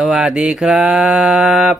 สวัสดีครับ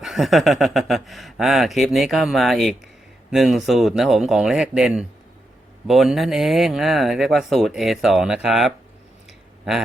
อ่าคลิปนี้ก็มาอีกหนึ่งสูตรนะผมของเลขเด่น บนนั่นเองอ่าเรียกว่าสูตร A2 นะครับอ่า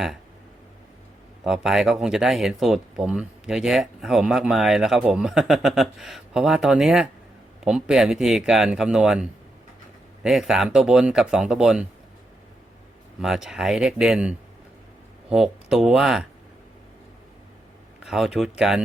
ต่อไปก็คงจะได้เห็นสูตร ผมเยอะแยะนะผมมากมายแล้วครับผม เพราะว่าตอนนี้ผมเปลี่ยนวิธีการคำนวณ เลขสามตัวบนกับสองตัวบน มาใช้เลขเด่นหกตัว เข้าชุดกัน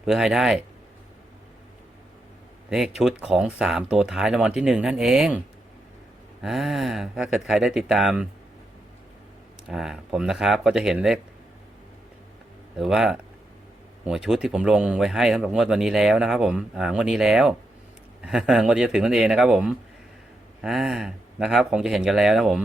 เพื่อให้ได้ เลขชุดของสามตัวท้ายรางวัลที่หนึ่งนั่นเองอ่าถ้าเกิดใครได้ติดตามอ่าผมนะครับก็จะเห็นเลข หรือว่าหัวชุดที่ผมลงไว้ให้สำหรับงวดวันนี้แล้วนะครับ ผมอ่างวดนี้แล้วงวดที่จะถึงนั่นเองนะครับ ผมอ่านะครับ คงจะเห็นกันแล้วนะผม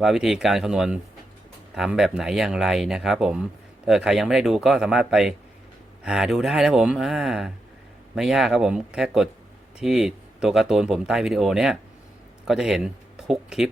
ว่าวิธีการคำนวณทำแบบไหนอย่างไรนะครับ ผม เกิดใครยังไม่ได้ดูก็สามารถไปหาดูได้นะผมอ่าไม่ยากครับผมแค่กดที่ตัวการ์ตูนผมใต้วิดีโอเนี้ยก็จะเห็นทุกคลิป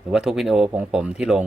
หรือว่าทุกวิดีโอของผมที่ลง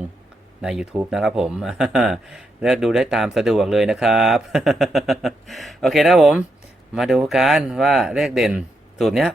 ใน YouTube นะครับผม เลือกดูได้ตามสะดวกเลยนะครับ โอเคนะครับผม มาดูกันว่าเลขเด่นสูตรเนี้ย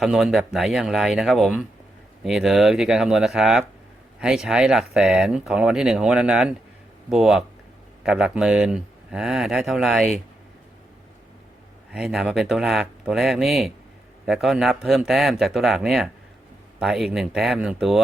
คำนวณแบบไหนอย่างไรนะครับผม นี่เลยวิธีการคำนวณนะครับ ให้ใช้หลักแสนของรางวัลที่หนึ่งของวันนั้น บวก กับหลักหมื่นอ่าได้เท่าไหร่ให้นำมาเป็นตัวหลักตัวแรกนี่ แล้วก็นับเพิ่มแต้มจากตัวหลักเนี่ยไปอีกหนึ่งแต้มหนึ่งตัว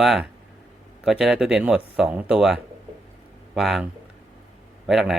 ก็จะได้ตัวเด่นหมดสองตัว วาง ไว้หลักไหน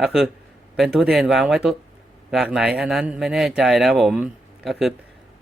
ก็คือเป็นตัวเด่นวางไว้ตัวหลักไหน อันนั้นไม่แน่ใจนะครับผมก็คือ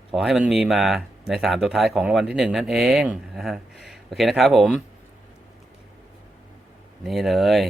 ขอให้มันมีมาในสามตัวท้ายของรางวัลที่หนึ่งนั่นเองโอเคนะครับผม นี่เลย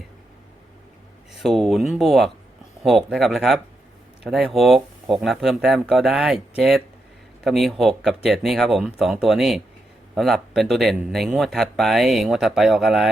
ศูนย์บวกหกได้กับอะไรครับ ก็ได้หกหกนะเพิ่มแต้มก็ได้เจ็ดก็มีหกกับเจ็ดนี่ครับผมสองตัวนี่สำหรับเป็นตัวเด่นในงวดถัดไป งวดถัดไปออกอะไร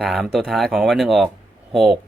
สามตัวท้ายของวันหนึ่งออกหก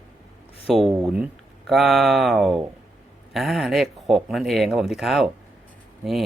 ศูนย์เก้าอ่าเลขหกนั่นเองครับผมที่เข้า นี่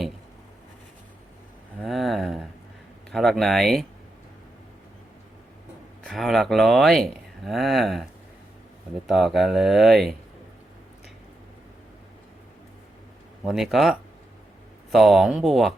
อ่าเข้าหลักไหน เข้าหลักร้อยอ่า มาดูต่อกันเลย วันนี้ก็สองบวก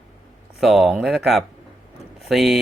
สองได้เท่ากับสี่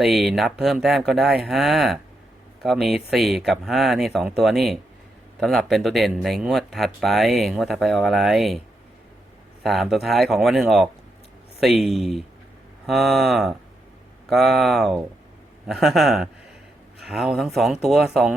สี่นับเพิ่มแต้มก็ได้ห้าก็มีสี่กับห้านี่สองตัวนี่สำหรับเป็นตัวเด่นในงวดถัดไป งวดถัดไปออกอะไรสามตัวท้ายของวันหนึ่งออกสี่ห้าเก้าเข้าทั้งสองตัวสอง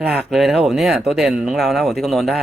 หลักเลยนะครับผมเนี่ยตัวเด่นของเรานะผมที่คำนวณได้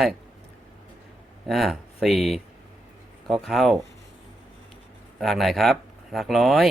อ่าสี่ก็เข้า หลักไหนครับ หลักร้อย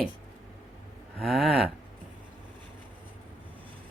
ห้า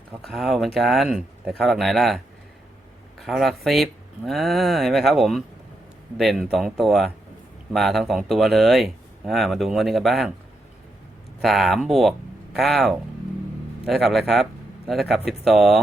ก็เข้าเหมือนกัน แต่เข้าหลักไหนล่ะ เข้าหลักสิบอ่าเห็นไหมครับ ผม เด่นสองตัว มาทั้งสองตัวเลยอ่ามาดูงวดนี้กันบ้างสามบวกเก้าได้กับอะไรครับได้กับสิบสอง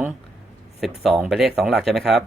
สิบสองเป็นเลขสองหลักใช่ไหมครับ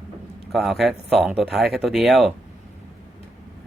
ก็เอาแค่สองตัวท้ายแค่ตัวเดียว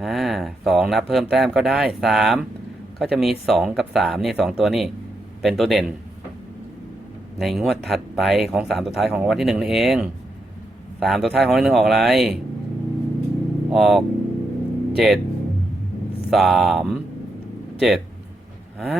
อ่าสองนับเพิ่มแต้มก็ได้สามก็จะมีสองกับสามนี่สองตัวนี่เป็นตัวเด่น ในงวดถัดไปของสามตัวท้ายของรางวันที่หนึ่งนั่นเองสามตัวท้ายของวัลที่หนึ่งออกอะไร ออกเจ็ดสามเจ็ดอ่า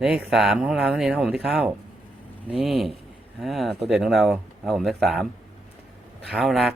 เลขสามของเรานั่นเองนะผมที่เข้า นี่ ตัวเด่นของเราเอาผมเลขสามเข้าหลัก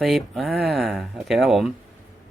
สิบอ่าโอเคครับผม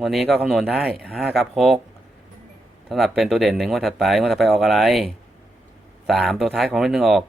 วันนี้ก็คำนวณได้ห้ากับหกสำหรับเป็นตัวเด่นหนึ่งวันถัดไปวันถัดไปออกอะไรสามตัวท้ายของเลขหนึ่งออก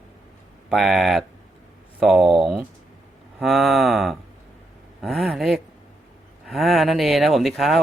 แปดสองห้าอ่าเลขห้านั่นเองนะผมที่เข้า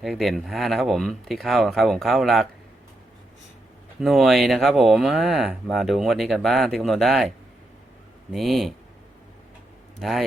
เลขเด่นห้านะครับผมที่เข้านะครับผมเข้าหลัก หน่วยนะครับผมมาดูงวดนี้กันบ้างที่คำนวณได้ นี่ ได้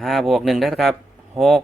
ห้าบวกหนึ่งได้เท่ากับหก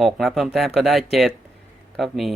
หกนับเพิ่มแต้มก็ได้เจ็ดก็มี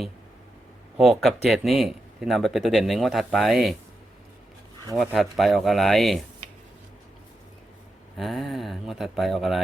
หกกับเจ็ดนี่ ที่นำไปเป็นตัวเด่นในงวดถัดไปงวดถัดไปออกอะไรอ่างวดถัดไปออกอะไร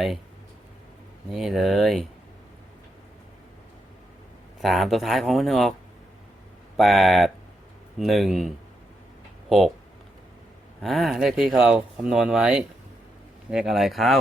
นี่เลยสามตัวท้ายของมันออก แปดหนึ่งหกอ่าเลขที่เราคำนวณไว้ เลขอะไรเข้า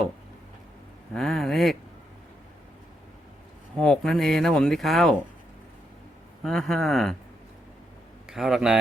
อ่าเลขหกนั่นเองนะผมที่เข้าอ่าฮะเข้าหลักไหน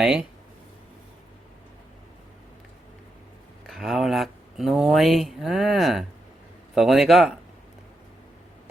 เข้าหลักหน่วยอ่าสองคนนี้ก็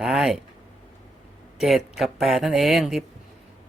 ได้เจ็ดกับแปดนั่นเองที่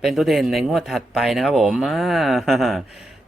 เป็นตัวเด่นในงวดถัดไปนะครับผมอ่า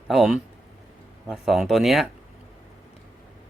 ครับผม ว่าสองตัวเนี้ย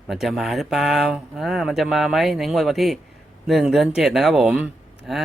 มันจะมาหรือเปล่าอ่ามันจะมาไหมในงวดวันที่หนึ่งเดือนเจ็ดนะครับผมอ่า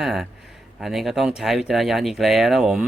อันนี้ก็ต้องใช้วิจารณญาณอีกแล้วนะผม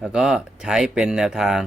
แล้วก็ใช้เป็นแนวทาง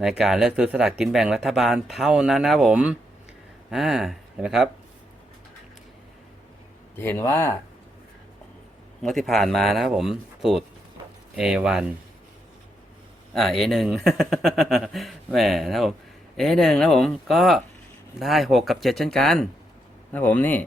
ในการเลือกซื้อสลากกินแบ่งรัฐบาลเท่านั้นนะผมอ่าเห็นไหมครับ จะเห็นว่าเมื่อที่ผ่านมานะครับผมสูตร A1 อ่า A1 แหมนะผม A1 นะผมก็ได้หกกับเจ็ดเช่นกันนะผมนี่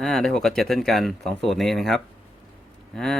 อ่า ได้หกกับเจ็ดเช่นกันสองสูตรนี้นะครับ อ่า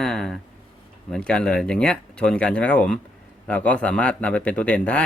เหมือนกันเลยอย่างเงี้ย ชนกันใช่ไหมครับผม เราก็สามารถนำไปเป็นตัวเด่นได้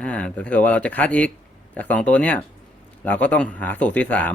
อ่า แต่ถ้าเกิดว่าเราจะคัดอีก จากสองตัวเนี้ยเราก็ต้องหาสูตรที่สาม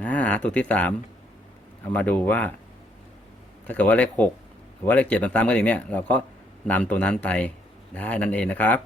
อ่า หาสูตรที่สามเอามาดูว่า ถ้าเกิดว่าเลขหก รือว่าเลขเจ็ดมันตามกันอีกเนี่ยเราก็นำตัวนั้นไปได้นั่นเองนะครับ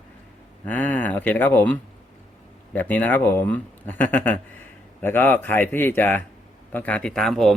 อ่าโอเคนะครับผม แบบนี้นะครับผม แล้วก็ใครที่จะต้องการติดตามผม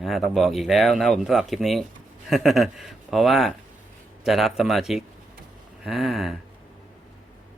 อ่าต้องบอกอีกแล้วนะผมสำหรับคลิปนี้ เพราะว่าจะรับสมาชิกอ่า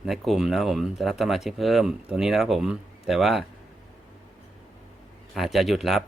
ในกลุ่มนะผมจะรับสมาชิกเพิ่มตัวนี้นะครับผม แต่ว่าอาจจะหยุดรับ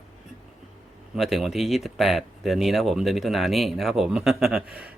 เมื่อถึงวันที่ 28 เดือนนี้นะผม เดือนมิถุนายนนี้นะครับผม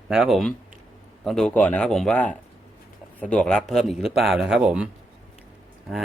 นะครับผม ต้องดูก่อนนะครับผมว่าสะดวกรับเพิ่มอีกหรือเปล่านะครับผม อ่า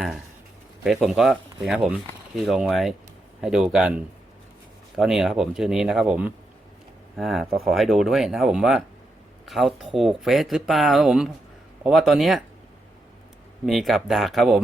เฟซผมก็เป็นครับผมที่ลงไว้ให้ดูกัน ก็นี่นะครับผมชื่อนี้นะครับผม อ่า ก็ขอให้ดูด้วยนะครับผมว่าเขาถูกเฟซหรือเปล่านะผม เพราะว่าตอนเนี้ยมีกับดักครับผม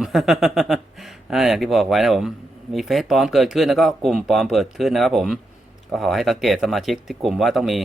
อ่า อย่างที่บอกไว้นะผม มีเฟซปลอมเกิดขึ้นแล้วก็กลุ่มปลอมเปิดขึ้นนะครับ ผมก็ขอให้สังเกตสมาชิกที่กลุ่มว่าต้องมี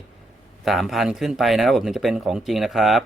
สามพันขึ้นไปนะครับ ผมถึงจะเป็นของจริงนะครับ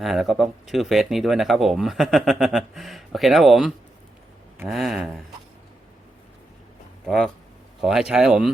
อ่าแล้วก็ต้องชื่อเฟซนี้ด้วยนะครับ ผม โอเคนะผมอ่าก็ขอให้ใช้นะผม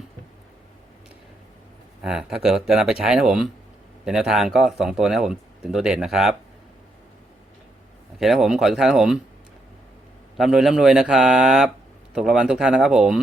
อ่าถ้าเกิดจะนำไปใช้นะผมเป็นแนวทางก็สองตัวนะผมเป็นตัวเด่นนะครับโอเคนะผมขอทุกท่านนะครับผมร่ำรวยร่ำรวยนะครับ ถูกรางวัลทุกท่านนะครับผม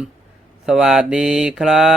สวัสดีครั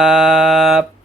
บ